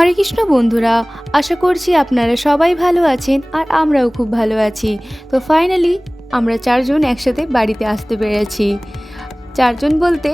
হরে কৃষ্ণ বন্ধুরা, আশা করছি আপনারা সবাই ভালো আছেন আর আমরাও খুব ভালো আছি। তো ফাইনালি আমরা চারজন একসাথে বাড়িতে আসতে পেরেছি। চারজন বলতে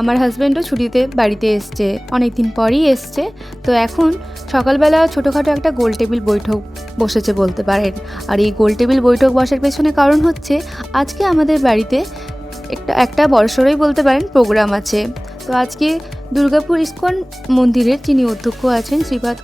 আমার হাজব্যান্ডও ছুটিতে বাড়িতে এসছে অনেক দিন পরই এসছে। তো এখন সকালবেলা ছোটোখাটো একটা গোল টেবিল বৈঠক বসেছে বলতে পারেন। আর এই গোল টেবিল বৈঠক বসার পেছনে কারণ হচ্ছে, আজকে আমাদের বাড়িতে একটা একটা বড়সড়ই বলতে পারেন প্রোগ্রাম আছে। তো আজকে দুর্গাপুর ইস্কন মন্দিরের যিনি অধ্যক্ষ আছেন শ্রীপাদ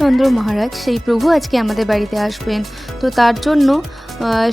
চন্দ্র মহারাজ, সেই প্রভু আজকে আমাদের বাড়িতে আসবেন। তো তার জন্য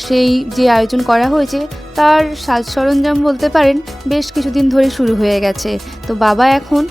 সেই যে আয়োজন করা হয়েছে, তার সাজ সরঞ্জাম বলতে পারেন, বেশ কিছুদিন ধরে শুরু হয়ে গেছে। তো বাবা এখন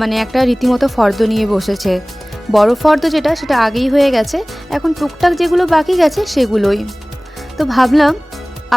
মানে একটা রীতিমতো ফর্দ নিয়ে বসেছে। বড় ফর্দ যেটা, সেটা আগেই হয়ে গেছে। এখন টুকটাক যেগুলো বাকি গেছে, সেগুলোই। তো ভাবলাম,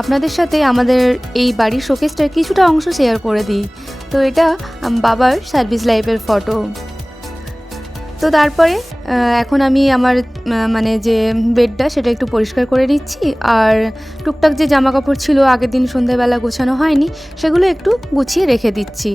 আপনাদের সাথে আমাদের এই বাড়ির শোকেসটার কিছুটা অংশ শেয়ার করে দিই। তো এটা বাবার সার্ভিস লাইফের ফটো। তো তারপরে এখন আমি আমার মানে যে বেডটা সেটা একটু পরিষ্কার করে নিচ্ছি। আর টুকটাক যে জামা কাপড় ছিল আগের দিন সন্ধ্যাবেলা গোছানো হয়নি, সেগুলো একটু গুছিয়ে রেখে দিচ্ছি।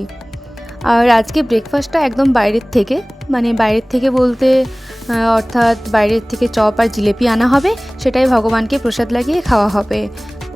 আর আজকে ব্রেকফাস্টটা একদম বাইরের থেকে মানে বাইরের থেকে বলতে অর্থাৎ বাইরের থেকে চপ আর জিলেপি আনা হবে, সেটাই ভগবানকে প্রসাদ লাগিয়ে খাওয়া হবে।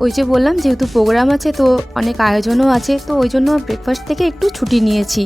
ওই যে বললাম, যেহেতু প্রোগ্রাম আছে তো অনেক আয়োজনও আছে, তো ওই জন্য ব্রেকফাস্ট থেকে একটু ছুটি নিয়েছি।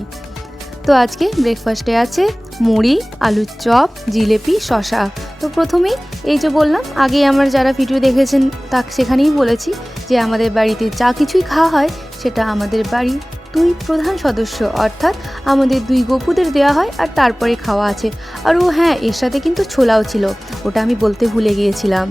তো আজকে ব্রেকফাস্টে আছে মুড়ি, আলুর চপ, জিলেপি শশা তো প্রথমেই এই যে বললাম আগে আমার যারা ভিডিও দেখেছেন, তা সেখানেই বলেছি যে আমাদের বাড়িতে যা কিছুই খাওয়া হয়, সেটা আমাদের বাড়ির দুই প্রধান সদস্য, অর্থাৎ আমাদের দুই গপুদের দেওয়া হয় আর তারপরে খাওয়া আছে। আর ও হ্যাঁ এর সাথে কিন্তু ছোলাও ছিল, ওটা আমি বলতে ভুলে গিয়েছিলাম।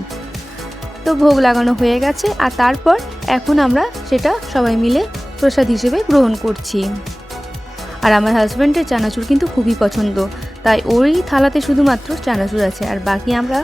তো ভোগ লাগানো হয়ে গেছে আর তারপর এখন আমরা সেটা সবাই মিলে প্রসাদ হিসেবে গ্রহণ করছি। আর আমার হাজব্যান্ডের চানাচুর কিন্তু খুবই পছন্দ। তাই ওই থালাতে শুধুমাত্র চানাচুর আছে। আর বাকি আমরা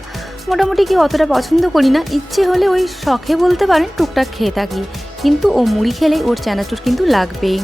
মোটামুটি কেউ অতটা পছন্দ করি না। ইচ্ছে হলে ওই শখে বলতে পারেন টুকটাক খেয়ে থাকি। কিন্তু ও মুড়ি খেলে ওর চানাচুর কিন্তু লাগবেই।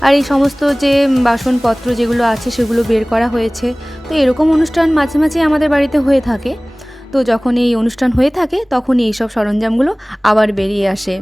আর এই সমস্ত যে বাসনপত্র যেগুলো আছে সেগুলো বের করা হয়েছে। তো এরকম অনুষ্ঠান মাঝে মাঝে আমাদের বাড়িতে হয়ে থাকে। তো যখন এই অনুষ্ঠান হয়ে থাকে, তখনই এইসব সরঞ্জামগুলো আবার বেরিয়ে আসে।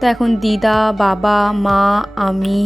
তো এখন দিদা, বাবা, মা, আমি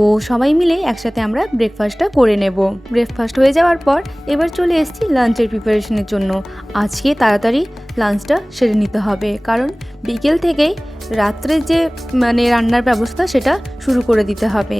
ও সবাই মিলে একসাথে আমরা ব্রেকফাস্টটা করে নেব। ব্রেকফাস্ট হয়ে যাওয়ার পর এবার চলে এসেছি লাঞ্চের প্রিপারেশনের জন্য। আজকে তাড়াতাড়ি লাঞ্চটা সেরে নিতে হবে। কারণ বিকেল থেকেই রাত্রে যে মানে রান্নার ব্যবস্থা সেটা শুরু করে দিতে হবে।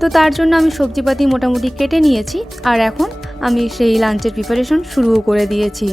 তো তার জন্য আমি সবজিপাতি মোটামুটি কেটে নিয়েছি। আর এখন আমি সেই লাঞ্চের প্রিপারেশন শুরুও করে দিয়েছি।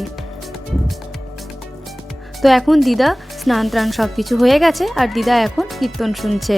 তো এখন দিদা স্নান ত্রাণ সব কিছু হয়ে গেছে আর দিদা এখন কীর্তন শুনছে।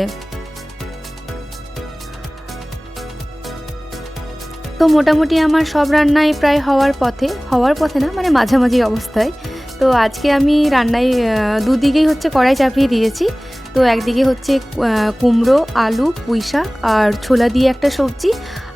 তো মোটামুটি আমার সব রান্নাই প্রায় হওয়ার পথে হওয়ার পথে না মানে মাঝামাঝি অবস্থায়। তো আজকে আমি রান্নায় দুদিকেই হচ্ছে কড়াই চাপিয়ে দিয়েছি। তো একদিকে হচ্ছে কুমড়ো, আলু পুঁই শাক আর ছোলা দিয়ে একটা সবজি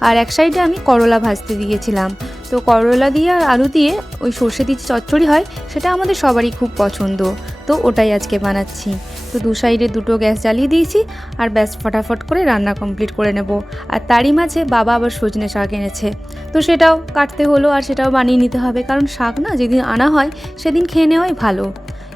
আর এক সাইডে আমি করলা ভাজতে দিয়েছিলাম। তো করলা দিয়ে আর আলু দিয়ে ওই সর্ষে দিয়ে চচ্চড়ি হয়, সেটা আমাদের সবারই খুব পছন্দ। তো ওটাই আজকে বানাচ্ছি। তো দু সাইডে দুটো গ্যাস জ্বালিয়ে দিয়েছি আর ব্যাস ফটাফট করে রান্না কমপ্লিট করে নেব। আর তারই মাঝে বাবা আবার সজনে শাক এনেছে। তো সেটাও কাটতে হলো আর সেটাও বানিয়ে নিতে হবে। কারণ শাক না যেদিন আনা হয়, সেদিন খেয়ে নেওয়াই ভালো।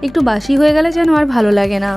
একটু বাসি হয়ে গেলে যেন আর ভালো লাগে না।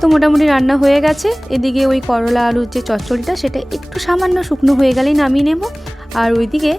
তো মোটামুটি রান্না হয়ে গেছে। এদিকে ওই করলা আলুর যে চচ্চড়িটা, সেটা একটু সামান্য শুকনো হয়ে গেলেই নামিয়ে নেব। আর ওইদিকে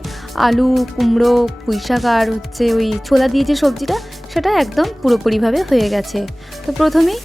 আলু, কুমড়ো পুঁইশাক আর হচ্ছে ওই ছোলা দিয়ে যে সবজিটা, সেটা একদম পুরোপুরিভাবে হয়ে গেছে। তো প্রথমেই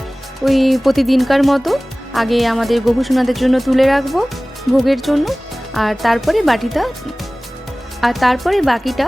ওই প্রতিদিনকার মতো আগে আমাদের গভূষণাদের জন্য তুলে রাখব ভোগের জন্য। আর তারপরে বাটিটা, আর তারপরে বাকিটা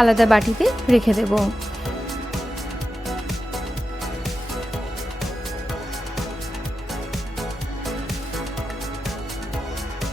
আলাদা বাটিতে রেখে দেবো।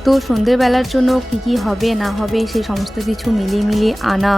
তো সন্ধ্যেবেলার জন্য কী কী হবে, না হবে, সেই সমস্ত কিছু মিলিয়ে মিলিয়ে আনা।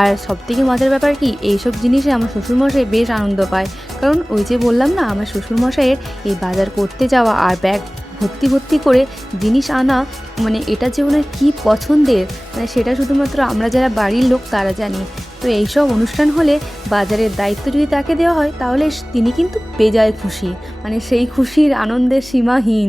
আর সবথেকে মজার ব্যাপার কি, এইসব জিনিসে আমার শ্বশুরমশাই বেশ আনন্দ পায়। কারণ ওই যে বললাম না, আমার শ্বশুরমশাইয়ের এই বাজার করতে যাওয়া আর ব্যাগ ভর্তি ভর্তি করে জিনিস আনা মানে এটা যে ওনার কী পছন্দের মানে সেটা শুধুমাত্র আমরা যারা বাড়ির লোক তারা জানি। তো এইসব অনুষ্ঠান হলে বাজারের দায়িত্ব যদি তাকে দেওয়া হয়, তাহলে তিনি কিন্তু বেজায় খুশি। মানে সেই খুশির আনন্দের সীমাহীন।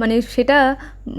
মানে সেটা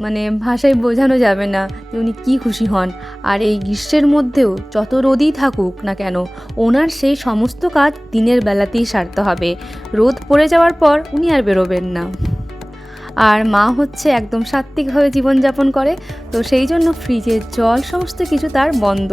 মানে ভাষায় বোঝানো যাবে না যে উনি কী খুশি হন। আর এই গ্রীষ্মের মধ্যেও যত রোদই থাকুক না কেন, ওনার সেই সমস্ত কাজ দিনের বেলাতেই সারতে হবে। রোদ পড়ে যাওয়ার পর উনি আর বেরোবেন না। আর মা হচ্ছে একদম সাত্ত্বিকভাবে জীবনযাপন করে, তো সেই জন্য ফ্রিজের জল সমস্ত কিছু তার বন্ধ।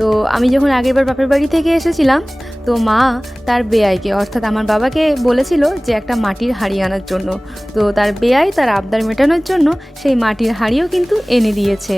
তো আমি যখন আগেরবার বাপের বাড়ি থেকে এসেছিলাম, তো মা তার বেয়াইকে অর্থাৎ আমার বাবাকে বলেছিল যে একটা মাটির হাঁড়ি আনার জন্য। তো তার বেয়াই তার আবদার মেটানোর জন্য সেই মাটির হাঁড়িও কিন্তু এনে দিয়েছে।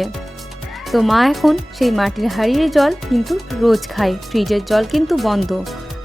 তো মা এখন সেই মাটির হাঁড়ির জল কিন্তু রোজ খায়, ফ্রিজের জল কিন্তু বন্ধ।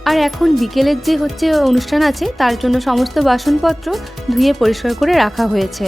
আর এখন বিকেলের যে হচ্ছে অনুষ্ঠান আছে, তার জন্য সমস্ত বাসনপত্র ধুয়ে পরিষ্কার করে রাখা হয়েছে।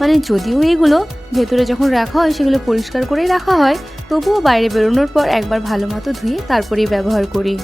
মানে যদিও এগুলো ভেতরে যখন রাখা হয়, সেগুলো পরিষ্কার করেই রাখা হয় তবুও বাইরে বেরোনোর পর একবার ভালো মতো ধুয়ে তারপরেই ব্যবহার করি।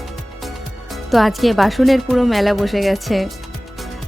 তো আজকে বাসনের পুরো মেলা বসে গেছে।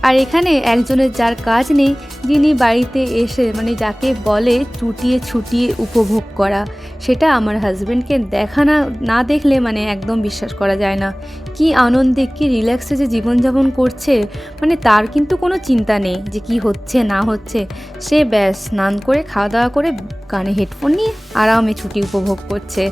আর এখানে একজনের যার কাজ নেই যিনি বাড়িতে এসে মানে যাকে বলে চুটিয়ে ছুটিয়ে উপভোগ করা, সেটা আমার হাজব্যান্ডকে দেখা না না দেখলে মানে একদম বিশ্বাস করা যায় না। কি আনন্দে, কি রিল্যাক্সে যে জীবনযাপন করছে মানে তার কিন্তু কোনো চিন্তা নেই যে কি হচ্ছে, না হচ্ছে। সে ব্যাস, স্নান করে খাওয়া দাওয়া করে কানে হেডফোন নিয়ে আরামে ছুটি উপভোগ করছে।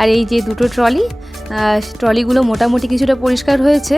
আর এই যে দুটো ট্রলি ট্রলিগুলো মোটামুটি কিছুটা পরিষ্কার হয়েছে,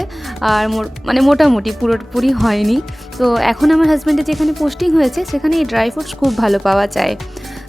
আর মানে মোটামুটি পুরোপুরি হয়নি। তো এখন আমার হাজব্যান্ডের যেখানে পোস্টিং হয়েছে, সেখানে এই ড্রাই ফ্রুটস খুব ভালো পাওয়া যায়।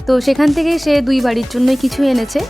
তো সেখান থেকে সে দুই বাড়ির জন্যই কিছু এনেছে।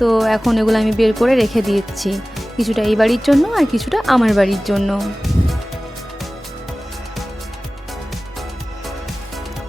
তো এখন এগুলো আমি বের করে রেখে দিচ্ছি। কিছুটা এই বাড়ির জন্য আর কিছুটা আমার বাড়ির জন্য।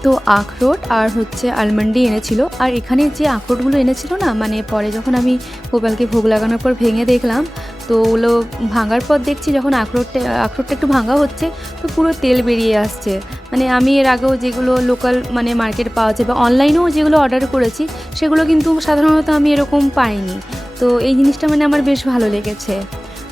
তো আখরোট আর হচ্ছে আলমন্ডি এনেছিল। আর এখানে যে আখরোটগুলো এনেছিল না মানে পরে যখন আমি গোপালকে ভোগ লাগানোর পর ভেঙে দেখলাম, তো ওগুলো ভাঙার পর দেখছি যখন আখরোটটা আখরোটটা একটু ভাঙা হচ্ছে, তো পুরো তেল বেরিয়ে আসছে। মানে আমি এর আগেও যেগুলো লোকাল মানে মার্কেট পাওয়া যায় বা অনলাইনেও যেগুলো অর্ডার করেছি, সেগুলো কিন্তু সাধারণত আমি এরকম পাইনি। তো এই জিনিসটা মানে আমার বেশ ভালো লেগেছে।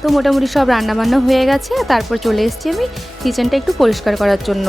তো মোটামুটি সব রান্নাবান্না হয়ে গেছে, তারপর চলে এসেছি আমি কিচেনটা একটু পরিষ্কার করার জন্য।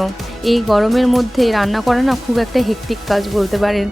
এই গরমের মধ্যে রান্না করা না খুব একটা হেক্টিক কাজ বলতে পারেন।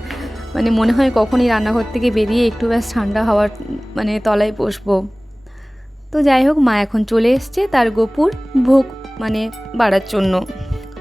মানে মনে হয় কখনই রান্নাঘর থেকে বেরিয়ে একটু ব্যাস ঠান্ডা হওয়ার মানে তলায় বসবো। তো যাই হোক, মা এখন চলে এসছে তার গোপুর ভোগ মানে বাড়ার জন্য।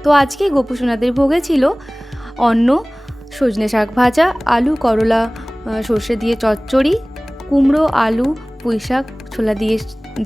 তো আজকে গোপু সোনাদের ভোগে ছিল অন্ন, সজনে শাক ভাজা, আলু, করলা সর্ষে দিয়ে চচ্চড়ি, কুমড়ো, আলু পুঁই শাক ছোলা দিয়ে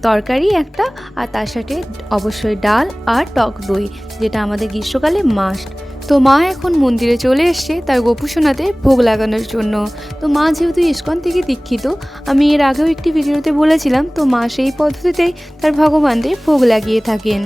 তরকারি একটা, আর তার সাথে অবশ্যই ডাল আর টক দই, যেটা আমাদের গ্রীষ্মকালে মাস্ট তো মা এখন মন্দিরে চলে এসছে তার গোপুসোনাতে ভোগ লাগানোর জন্য। তো মা যেহেতু ইস্কন থেকে দীক্ষিত, আমি এর আগেও একটি ভিডিওতে বলেছিলাম, তো মা সেই পদ্ধতিতেই তার ভগবানদের ভোগ লাগিয়ে থাকেন।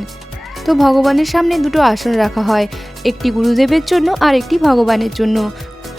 তো ভগবানের সামনে দুটো আসন রাখা হয়, একটি গুরুদেবের জন্য আর একটি ভগবানের জন্য।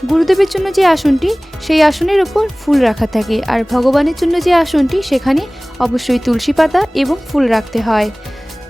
গুরুদেবের জন্য যে আসনটি, সেই আসনের ওপর ফুল রাখা থাকে। আর ভগবানের জন্য যে আসনটি, সেখানে অবশ্যই তুলসী পাতা এবং ফুল রাখতে হয়।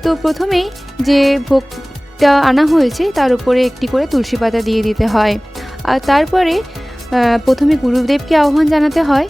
তো প্রথমেই যে ভোগটা আনা হয়েছে, তার উপরে একটি করে তুলসী পাতা দিয়ে দিতে হয়। আর তারপরে প্রথমে গুরুদেবকে আহ্বান জানাতে হয়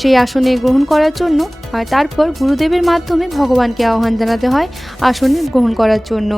সেই আসনে গ্রহণ করার জন্য। আর তারপর গুরুদেবের মাধ্যমে ভগবানকে আহ্বান জানাতে হয়, আসনে গ্রহণ করার জন্য।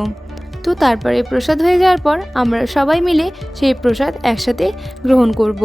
তো তারপরে প্রসাদ হয়ে যাওয়ার পর আমরা সবাই মিলে সেই প্রসাদ একসাথে গ্রহণ করব।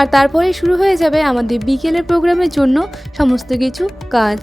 আর তারপরে শুরু হয়ে যাবে আমাদের বিকেলের প্রোগ্রামের জন্য সমস্ত কিছু কাজ।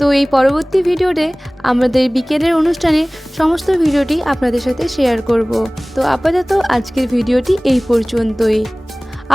তো এই পরবর্তী ভিডিওতে আমাদের বিকেলের অনুষ্ঠানে সমস্ত ভিডিওটি আপনাদের সাথে শেয়ার করব। তো আপাতত আজকের ভিডিওটি এই পর্যন্তই।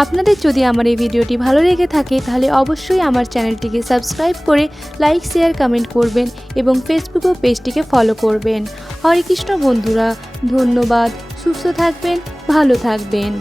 আপনাদের যদি আমার এই ভিডিওটি ভালো লেগে থাকে, তাহলে অবশ্যই আমার চ্যানেলটিকে সাবস্ক্রাইব করে লাইক, শেয়ার, কমেন্ট করবেন এবং ফেসবুক ও পেজটিকে ফলো করবেন। হরে কৃষ্ণ বন্ধুরা ধন্যবাদ সুস্থ থাকবেন ভালো থাকবেন।